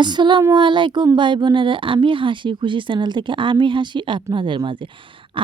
আসসালামু আলাইকুম ভাই বোনেরা, আমি হাসি খুশি চ্যানেল থেকে আমি হাসি আপনাদের মাঝে।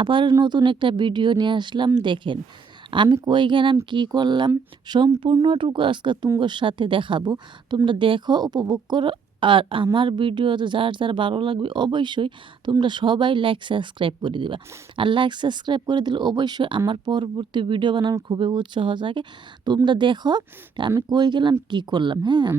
আবার নতুন একটা ভিডিও নিয়ে আসলাম, দেখেন। আমি কই গেলাম, কি করলাম, সম্পূর্ণটুকু আজকে তুঙ্গর সাথে দেখাবো। তোমরা দেখো, উপভোগ করো, আর আমার ভিডিও তো যার যার ভালো লাগবে অবশ্যই তোমরা সবাই লাইক সাবস্ক্রাইব করে দিবা। আর লাইক সাবস্ক্রাইব করে দিলে অবশ্যই আমার পরবর্তী ভিডিও বানানোর খুবই উৎসাহ থাকে তোমরা দেখো, আমি কই গেলাম, কি করলাম হ্যাঁ?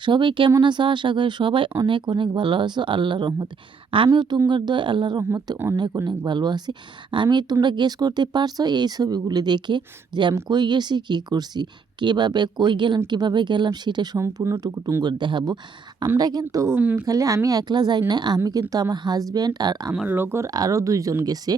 সবাই কেমন আছো? আশা করি সবাই অনেক অনেক ভালো আছো। আল্লাহর রহমতে। আমিও তুঙ্গার দয়, আল্লাহর রহমতে অনেক অনেক ভালো আছি। আমি তোমরা গেস করতে পারছ এই ছবিগুলি দেখে যে আমি কই গেছি, কি করছি, কীভাবে কই গেলাম, কীভাবে গেলাম সেটা সম্পূর্ণ টুকু টুঙ্গর দেখাবো। আমরা কিন্তু খালি আমি একলা যাই না আমি কিন্তু আমার হাজব্যান্ড আর আমার লগর আরও দুইজন গেছে।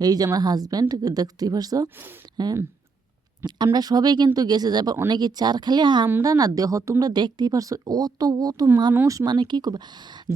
এই যে আমার হাজব্যান্ড দেখতে পারছ? হ্যাঁ। আমরা সবাই কিন্তু গেছে যাবার অনেকে চার খালি আমরা না দেহ তোমরা দেখতেই পারছ অত অত মানুষ মানে কি করবে?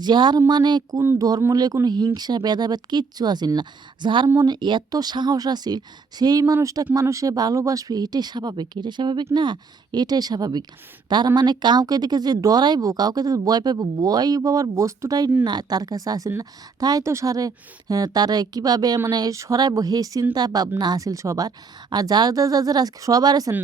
যার মানে কোন ধর্মলে কোনো হিংসা ভেদাভেদ কিচ্ছু আসিল না। যার মনে এত সাহস আসিল সেই মানুষটাকে মানুষে ভালোবাসবে এটাই স্বাভাবিক। এটাই স্বাভাবিক না? এটাই স্বাভাবিক। তার মানে কাউকে দেখে যে ডরাইবো কাউকে দেখে ভয় পাইবো ভয় পাওয়ার বস্তুটাই না তার কাছে আসিল না। তাই তো সারে হ্যাঁ, তারে কীভাবে মানে সরাইবো সেই চিন্তা ভাবনা আসিল সবার। আর যার যার যাদের আজকে সবার আছেন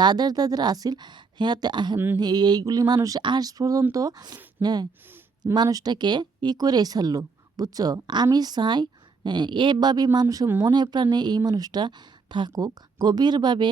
যাদের যাদের আসিল হেয়াতে এইগুলি মানুষ আজ পর্যন্ত হ্যাঁ মানুষটাকে ই করে ছাড়লো, বুঝছ? আমি চাই এভাবে মানুষের মনে প্রাণে এই মানুষটা থাকুক, গভীরভাবে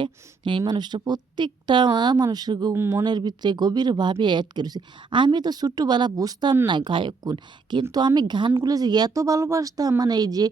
এই মানুষটা প্রত্যেকটা মানুষের মনের ভিতরে গভীরভাবে অ্যাড করেছে। আমি তো ছোট্টবেলা বুঝতাম না গায়ক কোন, কিন্তু আমি গানগুলো যে এত ভালোবাসতাম মানে এই যে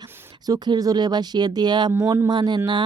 চোখের জলে বাসিয়ে দেয়া, মন মানে না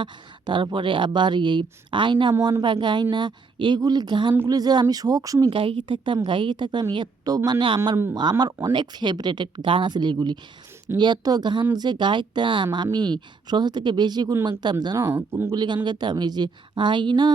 তারপরে আবার এই আয়না, মন বা গায়না এইগুলি গানগুলি যে আমি সব সময় গাইতে থাকতাম গাইতে থাকতাম, এত মানে আমার আমার অনেক ফেভারেট একটা গান আছে এগুলি। এত গান যে গাইতাম আমি সব থেকে বেশি গুণ মাগতাম জানো? কোনগুলি গান গাইতাম, এই যে আইনা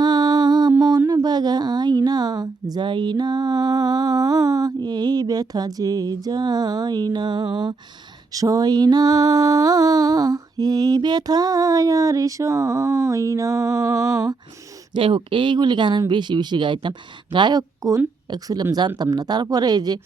মন বাগা আইনা যাই না, এই ব্যথা যে যাই না সই না এই ব্যথায় আর সই না। যাই হোক এইগুলি গান আমি বেশি বেশি গাইতাম। গায়ক কোন? অ্যাকচুয়ালি আমি জানতাম না। তারপরে এই যে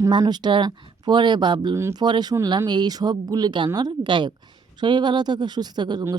মানুষটা পরে ভাবলাম, পরে শুনলাম এই সবগুলি গানের গায়ক। সবাই ভালো থাকে, সুস্থ থাকে সবগুলো